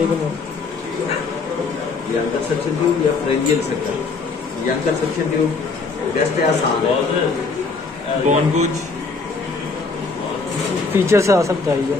stable one. The younger suction tube या pharyngeal suction. Younger suction tube best है आसान है बोन गुज फीचर से आ सकता है ये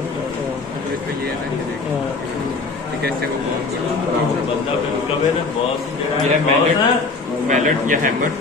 मैलेट या हैमर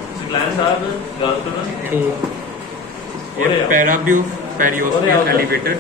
ये पैराब्यू पेरियोस में एलिवेटर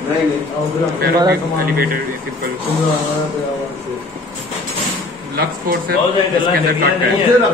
एलिवेटर सिंपल लक्स फोर्स है इसके अंदर कट है।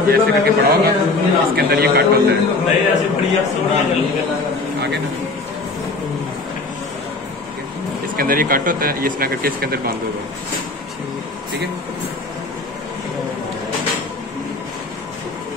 जैसे करके बड़ा होगा इसके अंदर ये कट होता है। आगे ना। इसके अंदर ये कट होता है ये इस करके इसके अंदर बंद हो जाए ठीक है?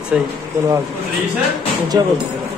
सही चलो आज। ऊँचा बोलो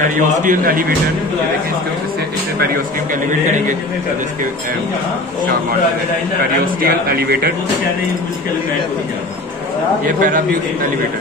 पेरियोस्टियल एलिवेटर पेरियोस्टियम एलिवेट करेंगे। जिसके एलिवेटर ये एलिवेटर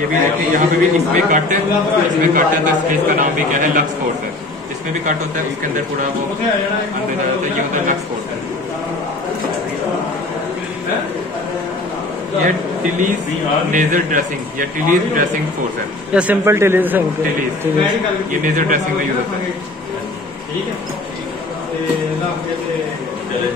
ये भी देखिए, यहाँ पे भी इसमें कट है। इसमें कट है तो इस इसका नाम भी क्या है? लक्स फोर्स है। इसमें भी कट होता है, उसके अंदर पूरा वो अंदर जाता है, ये होता है लक्स फोर्स ये टिलीज लेजर ड्रेसिंग या टिलीज ड्रेसिंग फोर्स है। या सिंपल टेली से टिलीज ये लेजर ड्रेसिंग में यूज़ होता है।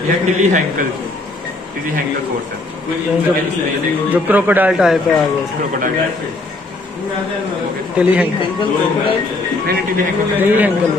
यह Tilley Henckel Tilley Henckel forceps है। जो क्रोकोडाइल टाइप है आगे। क्रोकोडाइल टेली हैंकल नहीं टिली हैंकल टेली हैंकल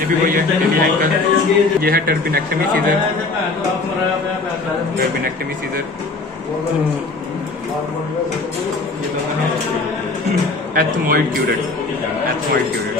ये भी वही है टिली हैंकल ये है टर्बिनेक्टमी सीजर टर्बिनेक्टमी सीजर है एथमोइड क्यूरेट एथमोइड क्यूरेट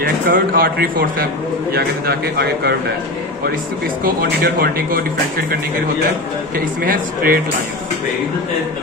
यह कर्व आर्टरी फोर्स है। यह आगे से जाके आगे कर्व है। और इस, इसको ऑडिटर क्वालिटी को डिफ्रेंशिएट करने के लिए होता है कि इसमें है स्ट्रेट लाइन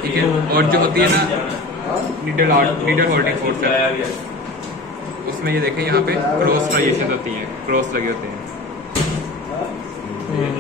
ठीक है? और जो होती है ना निडल आर्ट निडल होल्डिंग फोर्स है। इसमें ये देखें यहाँ पे क्रॉस ट्राइजेशन होती है क्रॉस लगे होते हैं। हम्म।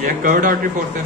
ये यह कर्ड आर्टरी फोर्स है।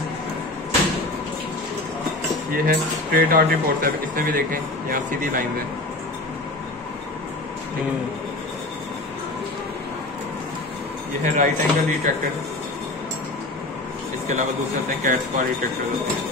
ये है स्ट्रेट आर्टरी फोर्स है। इसमें भी देखें यहाँ सीधी लाइन है। हम्म। ये है राइट एंगल रिट्रैक्टर इसके अलावा दूसरे होते हैं कैट्स स्पा रिट्रैक्टर होते हैं।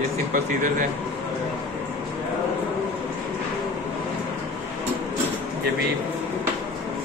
ये सिंपल सीजर्स है। ये भी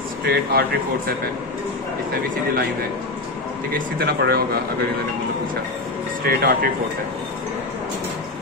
स्ट्रेट आर्टरी फोर्स है इसमें भी सीधी लाइन है। ठीक है इसी तरह पड़ रहा होगा अगर इन्होंने मतलब पूछा। स्ट्रेट आर्टरी फोर्स है।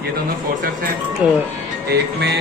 ये दोनों फोर्सेस हैं। तो एक में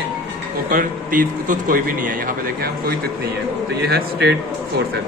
ऊपर तीत तुत कोई भी नहीं है। यहाँ पे देखें हम कोई तुत नहीं है। तो ये है स्ट्रेट फोर्स है।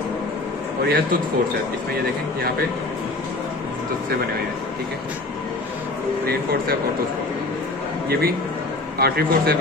और यह तुत फोर्स है। इसमें ये देखें यहाँ पे तुत से बने हुए हैं। ठीक है? प्लेन फोर्स है और तुत ये भी आर्टरी फोर्स है।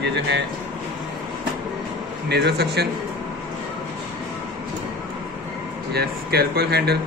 ये जो है नेजल सक्शन यह स्कैल्पल हैंडल